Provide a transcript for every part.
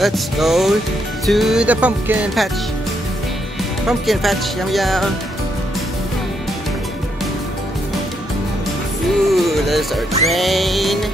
Let's go to the pumpkin patch. Pumpkin patch, yum yum. Ooh, there's our train.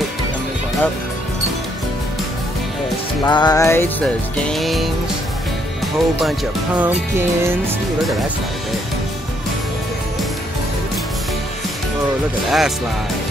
Oh, I'm going up. There's slides, there's games, a whole bunch of pumpkins. Ooh, look at that slide there. Oh, look at that slide.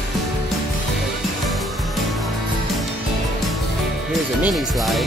Here's a mini slide.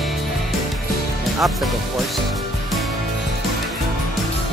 An obstacle course.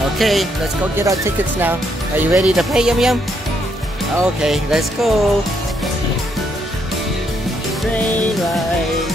Okay, let's go get our tickets now. Are you ready to pay, Yum Yum? Okay, let's go. Train ride.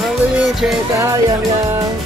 Halloween train, hi Yum Yum.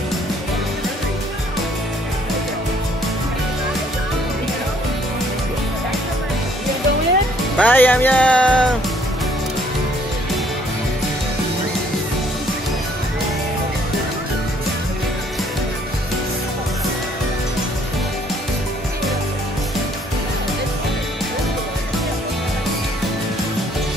Bye, Yum Yum.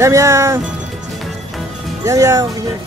Yum Yum. Yum Yum over here.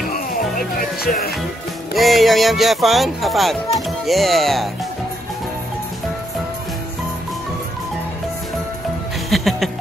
Oh, I gotcha. Yay, Yum Yum, did you have fun? High five. Yeah.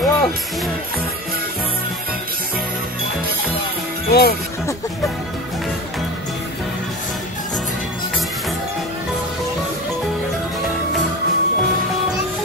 Whoa. Whoa.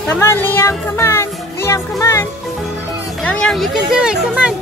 Come on, Liam, come on. Liam, come on. Yum Yum, you can do it, come on.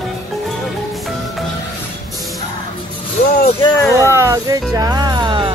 Whoa, good. Wow, good job.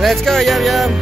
Let's go, Yum Yum.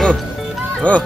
Oh, oh.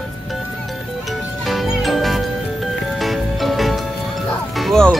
Whoa.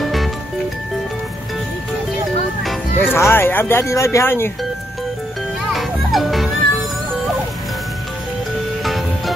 Yes, hi. I'm Daddy right behind you.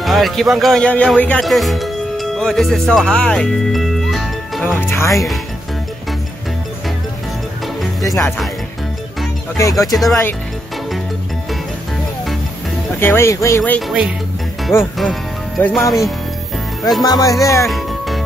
Alright, keep on going, Yum Yum. We got this. Oh, this is so high. Oh, tired. He's not tired. Okay, go to the right. Okay, wait, wait, wait, wait. Whoa, whoa. Where's mommy? Where's mama there?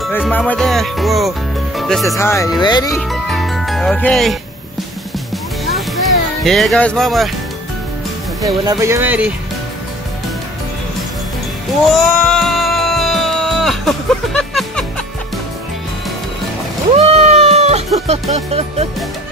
Where's mama there? Whoa. This is high. You ready? Okay. Here goes mama. Okay, whenever you're ready. Whoa!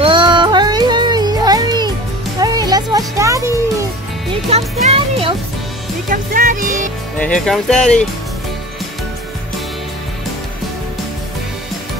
Oh, hurry, hurry, hurry, hurry. Let's watch Daddy. Here comes Daddy. Oops. Here comes Daddy. And here comes daddy.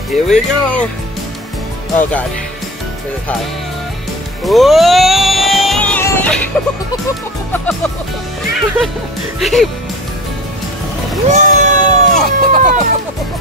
Here we go. Oh god. This is high. Whoa.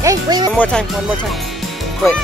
Hey, wait, One more time, one more time. Wait.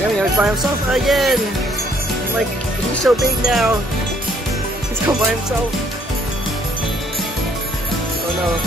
Yummy, he's by himself again. Like, he's so big now. He's all by himself. Oh no.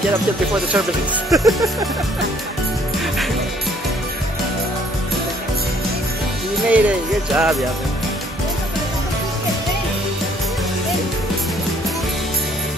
Get up there before the turbulence. you made it. Good job, Yasmin.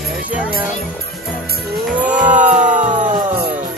There's Yum Yum. Whoa!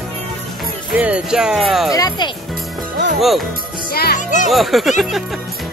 Good job. Whoa! Ya. Whoa!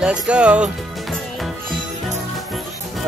Let's go.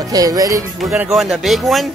Okay, ready? We're gonna go on the big one.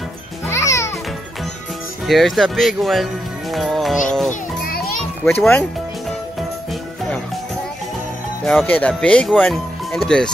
Here's the big one. Whoa! Which one? Oh. Okay, the big one. And this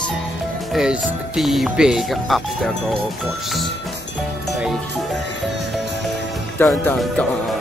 is the big obstacle course. Right here. Dun dun dun.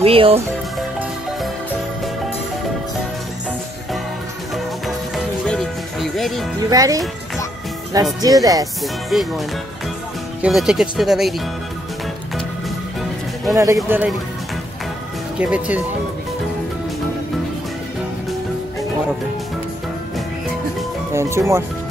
Wheel. Are you ready? You ready? You ready? Let's Okay, do this. This big one. Give the tickets to the lady. No, no, give it to the lady. Give it to. One over. And two more.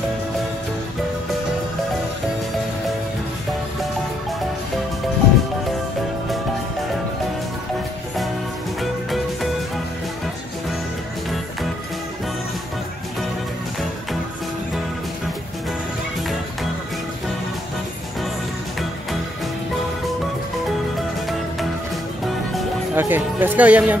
Okay, let's go, Yum Yum.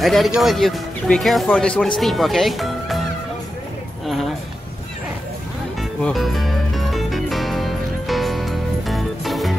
I gotta go with you. Be careful, this one's steep, okay? Uh-huh. Whoa.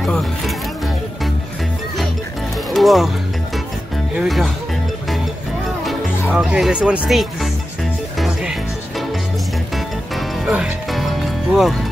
Oh. Whoa. Here we go. Okay, this one's steep. Okay. Whoa!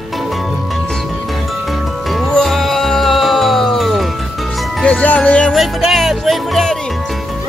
Good job, Leanne. Wait for dad. Wait for daddy.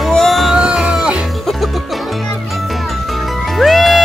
Whoa!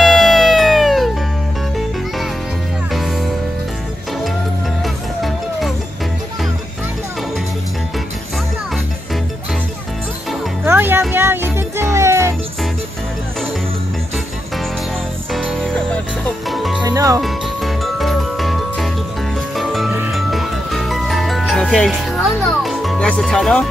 Yeah.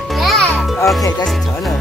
Okay, that's a tunnel.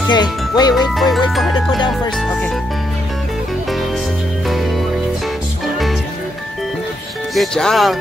Okay, wait, wait, wait, wait for her to go down first. Okay. Good job.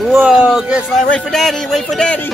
Whoa, good slide. Wait for daddy, wait for daddy.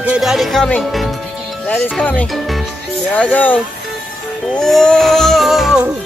Okay, daddy coming. Daddy's coming. Here I go. Whoa!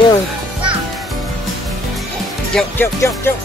Whoa. Jump, jump, jump, jump.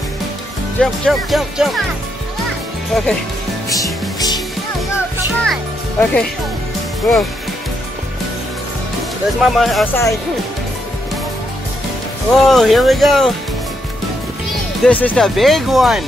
Jump, jump, jump, jump. Come on. Come on. Okay. No, no, come on. Okay. Whoa. There's mama outside. Whoa, here we go. This is the big one.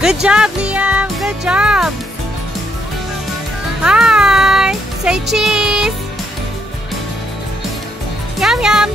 Good job, Liam. Good job. Hi. Say cheese. Yum yum.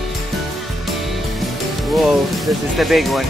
Whoa, this is the big one.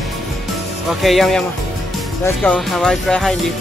Okay, yum yum. Let's go. I'm right behind you.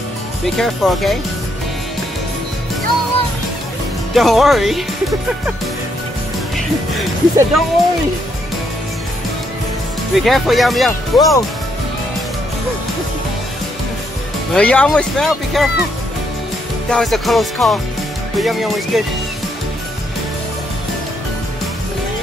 Be careful, okay? Don't worry. he said, don't worry. Be careful, yum yum. Whoa. Well, you almost fell. Be careful. That was a close call. But yum yum was good.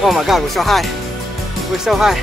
Oh my God, we're so high. We're so high.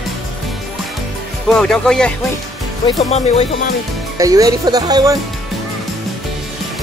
Whoa, don't go yet. Wait. Wait for mommy. Wait for mommy. Are you ready for the high one?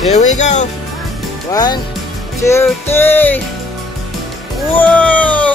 Here we go. One, two, three. Whoa!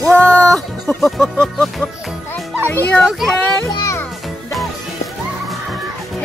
Whoa. Are you okay?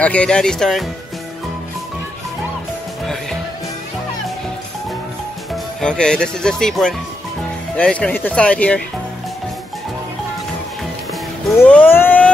Okay, daddy's turn. Okay. Okay, this is the steep one. Daddy's gonna hit the side here. Whoa!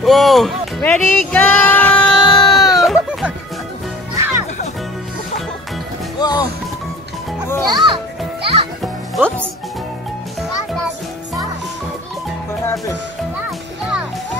Whoa! Ready, go! Oops. What happened?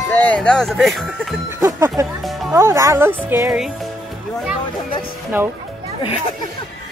Dang, that was a big one. Oh, that looks scary. You wanna go with him next? No.